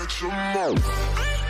your all.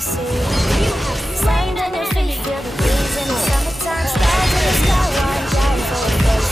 you see. Rain on your feel the breeze in the summertime. Stars in the sky,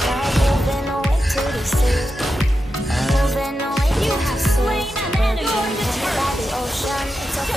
time. Moving away to the sea. Moving away to the sea. By the ocean, it's a.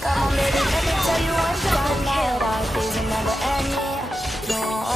Come on, baby, let me tell you what's going on. Our days will never end. No.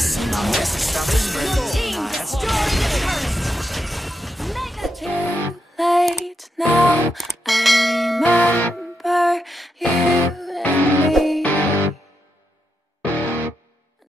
Every breath, see my